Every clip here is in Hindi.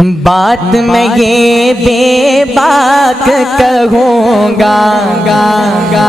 बात में ये बेबाक कहूँगा।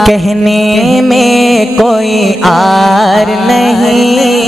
कहने में कोई आर नहीं।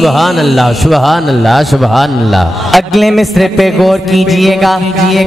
सुबहान अल्लाह सुबहान अल्लाह सुबहान अल्लाह अगले मिस्र पे गौर कीजिएगा।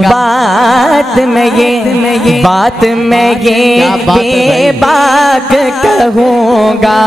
बात में ये बात में ये बात कहूँगा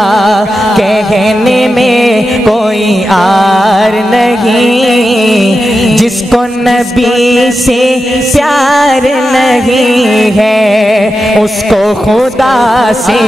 कहने में कोई आर नहीं। जिसको नबी से प्यार नहीं है। उसको खुदा से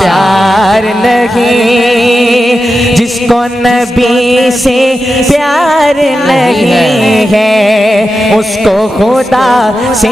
प्यार नहीं। जिसको नबी से प्यार नहीं है। उसको खुदा से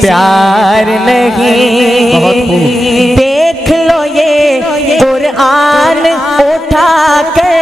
प्यार नहीं। देख लो ये कुरान उठा के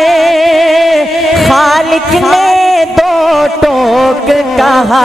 खालिक ने कहा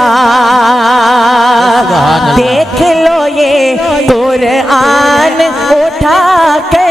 देख लो ये कुरान उठा के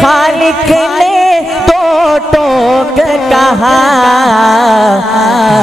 खालिक ने तो टोक कहा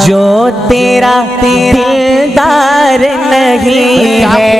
जो तेरा दिलदार नहीं है?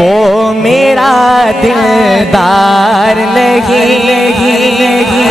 वो मेरा दिलदार नहीं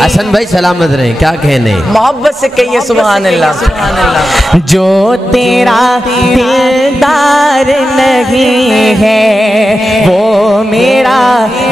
हसन भाई सलामत रहे क्या कहने? मोहब्बत से कहिए सुबहान अल्लाह जो तेरा दिलदार नहीं है वो मेरा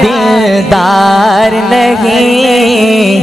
दिलदार नहीं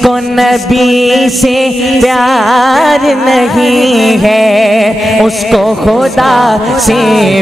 जिसको नबी से प्यार नहीं है, उसको खुदा से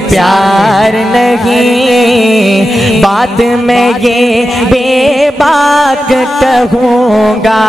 प्यार नहीं बात में ये बेबाक कहूँगा,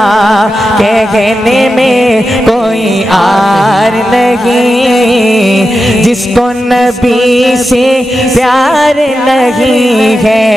कहने में कोई आर नहीं जिसको नबी से प्यार नहीं है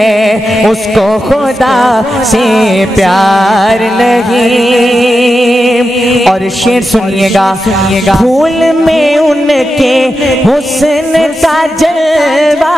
उसको खुदा से प्यार नहीं। और शेर सुनिएगा सुनिएगा फूल में उनके हुसन का जलवा।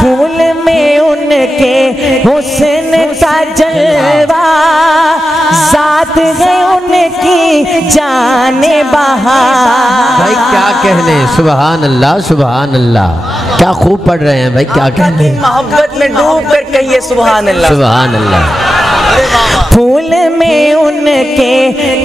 फूल में उनके हुसन का जलवा। जात है उनकी जाने बहार। भाई क्या कहने? सुबह अल्लाह सुबहान अल्लाह क्या खूब पढ़ रहे हैं भाई क्या कहने? मोहब्बत में डूब कर कहिए सुबह अल्लाह सुबहान अल्लाह फूल में उनके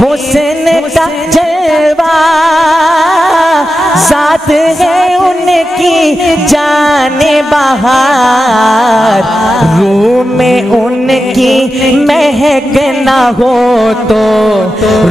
हुसन का जलवा। जात है उनकी जाने बाहर। रूम में उनकी महक ना हो तो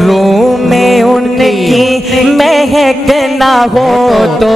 रूम में उनकी महक ना हो तो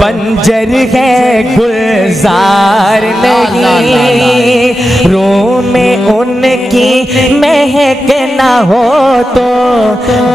बंजर है गुलजार नहीं। रू में उनकी महक ना हो तो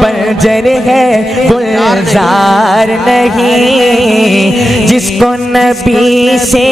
बंजर है गुलजार नहीं। जिसको नबी से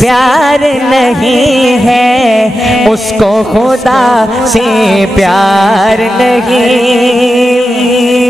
प्यार नहीं है उसको खुदा से प्यार नहीं।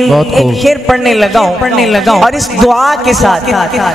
बहुत शेर पढ़ने लगा पढ़ने लगा और इस दुआ के साथ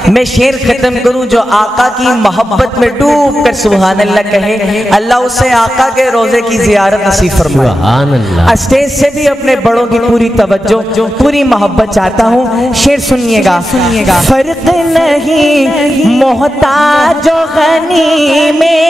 मैं शेर खत्म करूँ जो आका की मोहब्बत में डूब कर सुबहान अल्लाह कहे। अल्लाह उसे आका के रोज़े की जियारत नसीब फरमाए। स्टेज से भी अपने बड़ों की पूरी तवज्जो पूरी मोहब्बत चाहता हूँ। शेर सुनिएगा। सुनिएगा फ़र्क नहीं मोहताज गनी में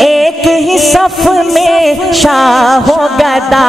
एक ही सफ में शाह गदा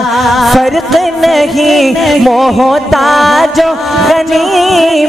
फ़र्क नहीं मोहताज गनी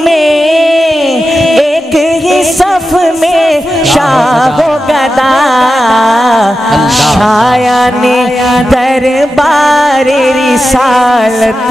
ने दरबार रिसालत।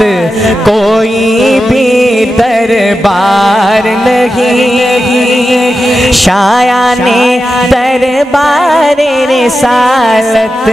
कोई भी दरबार नहीं। शाया ने दरबार रिसालत।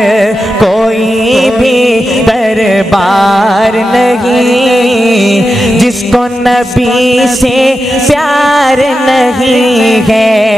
कोई भी दरबार नहीं। जिसको नबी से प्यार नहीं है।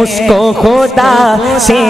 उसको खुदा से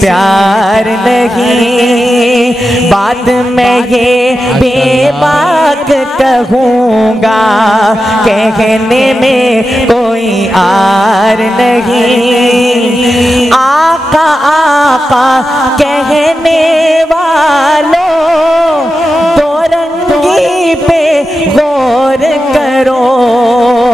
प्यार नहीं। बात में ये बेबाक कहूँगा, कहने में कोई आर नहीं। आका आका कहने वालों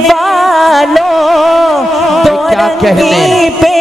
वालों तो क्या कहने? पे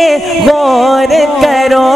गौर करो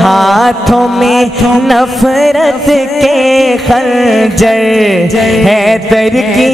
हाथों में नफरत के खंजर है तर की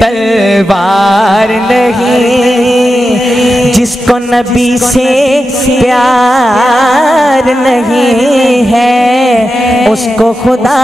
तलवार नहीं। जिसको नबी से प्यार नहीं है उसको खुदा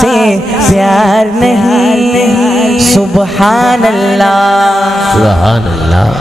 से प्यार नहीं। सुबहान अल्लाह। सुबहान अल्लाह।